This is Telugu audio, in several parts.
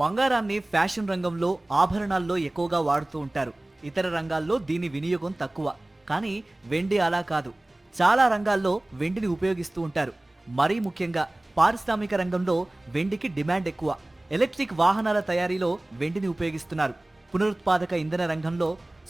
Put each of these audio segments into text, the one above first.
బంగారాన్ని ఫ్యాషన్ రంగంలో ఆభరణాల్లో ఎక్కువగా వాడుతూ ఉంటారు. ఇతర రంగాల్లో దీని వినియోగం తక్కువ. కానీ వెండి అలా కాదు. చాలా రంగాల్లో వెండిని ఉపయోగిస్తూ ఉంటారు. మరీ ముఖ్యంగా పారిశ్రామిక రంగంలో వెండికి డిమాండ్ ఎక్కువ. ఎలక్ట్రిక్ వాహనాల తయారీలో వెండిని ఉపయోగిస్తున్నారు. పునరుత్పాదక ఇంధన రంగంలో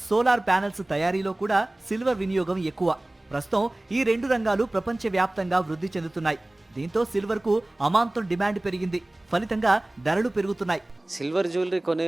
సోలార్ ప్యానెల్స్ తయారీలో కూడా సిల్వర్ వినియోగం ఎక్కువ. ప్రస్తుతం ఈ రెండు రంగాలు ప్రపంచవ్యాప్తంగా వృద్ధి చెందుతున్నాయి. దీంతో సిల్వర్కు అమాంతం డిమాండ్ పెరిగింది. ఫలితంగా ధరలు పెరుగుతున్నాయి. సిల్వర్ జ్యువెలరీ కొనే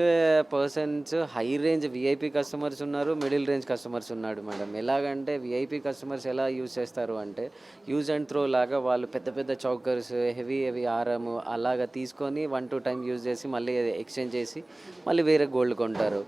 persons high range VIP customers ఉన్నారు మిడిల్ రేంజ్ కస్టమర్స్ ఉన్నాడు మేడం. ఎలాగంటే విఐపి కస్టమర్స్ ఎలా యూజ్ చేస్తారు అంటే యూజ్ అండ్ త్రో లాగా వాళ్ళు పెద్ద పెద్ద చౌకర్స్ హెవీ హెవీ ఆరము అలాగా తీసుకొని వన్ టూ టైం యూజ్ చేసి మళ్ళీ ఎక్స్చేంజ్ చేసి మళ్ళీ వేరే గోల్డ్ కొంటారు.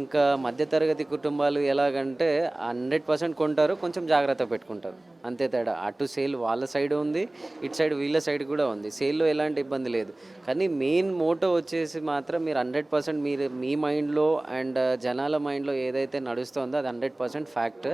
ఇంకా మధ్యతరగతి కుటుంబాలు ఎలాగంటే హండ్రెడ్ పర్సెంట్ కొంటారు కొంచెం జాగ్రత్త పెట్టుకుంటారు. అంతే తేడా. అటు సేల్ వాళ్ళ సైడ్ ఉంది ఇటు సైడ్ వీళ్ళ సైడ్ కూడా ఉంది. సేల్లో ఎలాంటి ఇబ్బంది లేదు. కానీ మెయిన్ మోటో వచ్చేసి మాత్రం మీరు హండ్రెడ్ పర్సెంట్ మీరు మీ మైండ్లో అండ్ uh, జనాల మైండ్లో ఏదైతే నడుస్తుందో అది hundred percent fact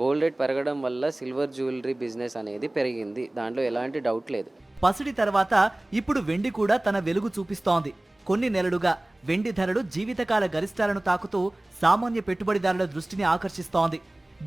gold rate పెరగడం వల్ల సిల్వర్ జ్యువెలరీ బిజినెస్ అనేది పెరిగింది. దాంట్లో ఎలాంటి డౌట్ లేదు. పసిడి తర్వాత ఇప్పుడు వెండి కూడా తన వెలుగు చూపిస్తోంది. కొన్ని నెలలుగా వెండి ధరలు జీవితకాల గరిష్టాలను తాకుతూ సామాన్య పెట్టుబడిదారుల దృష్టిని ఆకర్షిస్తోంది.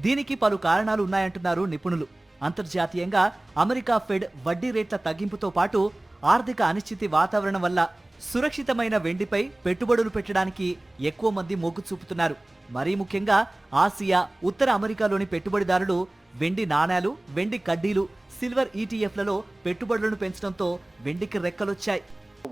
దీనికి పలు కారణాలు ఉన్నాయంటున్నారు నిపుణులు. అంతర్జాతీయంగా అమెరికా ఫెడ్ వడ్డీ రేట్ల తగ్గింపుతో పాటు ఆర్థిక అనిశ్చితి వాతావరణం వల్ల సురక్షితమైన వెండిపై పెట్టుబడులు పెట్టడానికి ఎక్కువ మంది మొగ్గు చూపుతున్నారు. మరీ ముఖ్యంగా ఆసియా ఉత్తర అమెరికాలోని పెట్టుబడిదారులు వెండి నాణేలు వెండి కడ్డీలు సిల్వర్ ఈటీఎఫ్లలో పెట్టుబడులను పెంచడంతో వెండికి రెక్కలొచ్చాయి.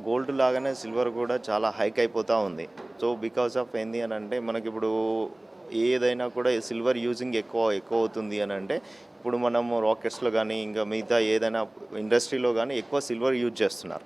గోల్డ్ లాగానే సిల్వర్ కూడా చాలా హైక్ అయిపోతూ ఉంది. సో బికాస్ ఆఫ్ ఏంది అని అంటే మనకి ఇప్పుడు ఏదైనా కూడా సిల్వర్ యూజింగ్ ఎక్కువ ఎక్కువ అవుతుంది అని అంటే ఇప్పుడు మనము రాకెట్స్లో కానీ ఇంకా మిగతా ఏదైనా ఇండస్ట్రీలో కానీ ఎక్కువ సిల్వర్ యూజ్ చేస్తున్నారు.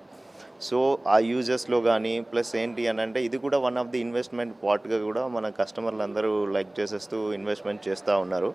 సో ఆ యూజెస్లో కానీ ప్లస్ ఏంటి అని అంటే ఇది కూడా వన్ ఆఫ్ ది ఇన్వెస్ట్మెంట్ పార్ట్గా కూడా మన కస్టమర్లు అందరూ లైక్ చేసేస్తూ ఇన్వెస్ట్మెంట్ చేస్తూ ఉన్నారు.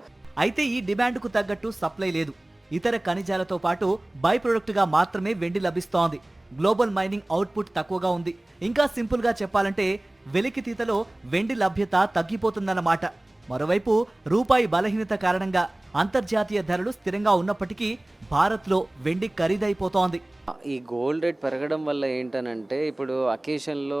అయితే ఈ డిమాండ్కు తగ్గట్టు సప్లై లేదు. ఇతర ఖనిజాలతో పాటు బై ప్రొడక్ట్గా మాత్రమే వెండి లభిస్తోంది. గ్లోబల్ మైనింగ్ అవుట్పుట్ తక్కువగా ఉంది. ఇంకా సింపుల్గా చెప్పాలంటే వెలికితీతలో వెండి లభ్యత తగ్గిపోతుందన్నమాట. మరోవైపు రూపాయి బలహీనత కారణంగా అంతర్జాతీయ ధరలు స్థిరంగా ఉన్నప్పటికీ భారత్లో వెండి ఖరీదైపోతోంది. ఈ గోల్డ్ రేట్ పెరగడం వల్ల ఏంటనంటే ఇప్పుడు అకేషన్లో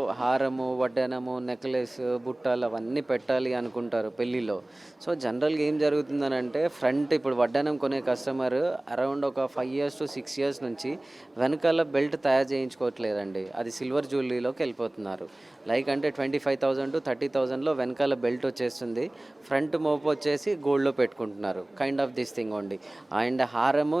హారము వడ్డానము నెక్లెస్ బుట్టాలు అవన్నీ పెట్టాలి అనుకుంటారు పెళ్ళిలో. సో జనరల్గా ఏం జరుగుతుందనంటే ఫ్రంట్ ఇప్పుడు వడ్డానం కొనే కస్టమర్ అరౌండ్ ఒక five years to six years నుంచి వెనకాల బెల్ట్ తయారు చేయించుకోవట్లేదండి. అది సిల్వర్ జ్యువెలరీలోకి వెళ్ళిపోతున్నారు. లైక్ అంటే twenty five thousand to thirty థౌసండ్లో వెనకాల బెల్ట్ వచ్చేస్తుంది. ఫ్రంట్ మోపు వచ్చేసి గోల్డ్లో పెట్టుకుంటున్నారు. Kind of this thing only. And హారము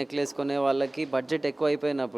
నెక్లెస్ కొనే వాళ్ళకి బడ్జెట్ ఎక్కువ అయిపోయినప్పుడు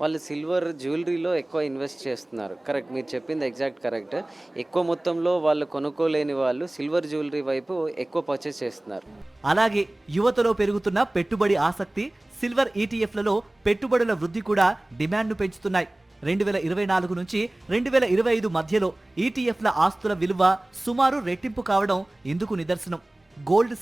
వాళ్ళు సిల్వర్ జ్యువెలరీలో ఎక్కువ ఇన్వెస్ట్ చేస్తున్నారు. కరెక్ట్ మీరు చెప్పింది ఎగ్జాక్ట్ కరెక్ట్ ఎక్కువ మొత్తంలో వాళ్ళు కొనుక్కోలేని వాళ్ళు సిల్వర్ జ్యువెలరీ వైపు ఎక్కువ పర్చేస్ చేస్తున్నారు. అలాగే యువతలో పెరుగుతున్న పెట్టుబడి ఆసక్తి సిల్వర్ ఈటీఎఫ్లలో పెట్టుబడుల వృద్ధి కూడా డిమాండ్ను పెంచుతున్నాయి. రెండు వేల ఇరవై నాలుగు నుంచి రెండు వేల ఇరవై ఐదు మధ్యలో ఈటీఎఫ్ల ఆస్తుల విలువ సుమారు రెట్టింపు కావడం ఇందుకు నిదర్శనం. గోల్డ్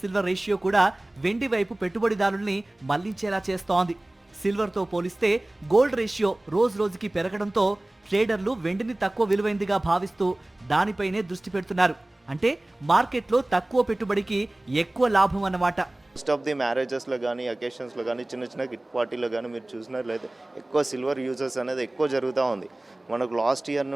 సిల్వర్ రేషియో కూడా వెండి వైపు పెట్టుబడిదారుల్ని మళ్ళించేలా చేస్తోంది. సిల్వర్తో పోలిస్తే గోల్డ్ రేషియో రోజు రోజుకి పెరగడంతో ట్రేడర్లు వెండిని తక్కువ విలువైందిగా భావిస్తూ దానిపైనే దృష్టి పెడుతున్నారు. అంటే మార్కెట్లో తక్కువ పెట్టుబడికి ఎక్కువ లాభం అన్నమాట. మోస్ట్ ఆఫ్ ది మ్యారేజెస్లో కానీ అకేషన్స్లో కానీ చిన్న చిన్న కిట్ పార్టీలో కానీ మీరు చూసినట్లయితే ఎక్కువ సిల్వర్ యూజెస్ అనేది ఎక్కువ జరుగుతూ ఉంది. మనకు లాస్ట్ ఇయర్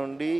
నుండి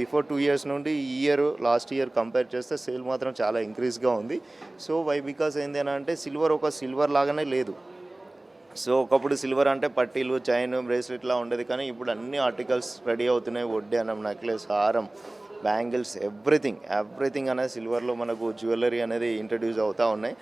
బిఫోర్ టూ ఇయర్స్ నుండి ఈ ఇయర్ లాస్ట్ ఇయర్ కంపేర్ చేస్తే సేల్ మాత్రం చాలా ఇంక్రీజ్గా ఉంది. సో వై బికాస్ ఏంటి అని అంటే సిల్వర్ ఒక సిల్వర్ లాగానే లేదు. సో ఒకప్పుడు సిల్వర్ అంటే పట్టీలు చైన్ బ్రేస్లెట్లా ఉండేది. కానీ ఇప్పుడు అన్ని ఆర్టికల్స్ రెడీ అవుతున్నాయి. వడ్డానం నెక్లెస్ హారం బ్యాంగిల్స్ ఎవ్రీథింగ్ ఎవ్రీథింగ్ అనేది సిల్వర్లో మనకు జ్యువెలరీ అనేది ఇంట్రడ్యూస్ అవుతూ ఉన్నాయి.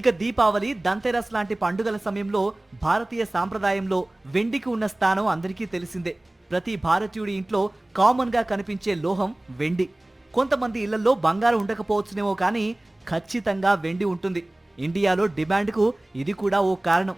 ఇక దీపావళి దంతెరస్ లాంటి పండుగల సమయంలో భారతీయ సాంప్రదాయంలో వెండికి ఉన్న స్థానం అందరికీ తెలిసిందే. ప్రతి భారతీయుడి ఇంట్లో కామన్గా కనిపించే లోహం వెండి. కొంతమంది ఇళ్ళలో బంగారం ఉండకపోవచ్చునేమో కానీ ఖచ్చితంగా వెండి ఉంటుంది. ఇండియాలో డిమాండ్కు ఇది కూడా ఓ కారణం.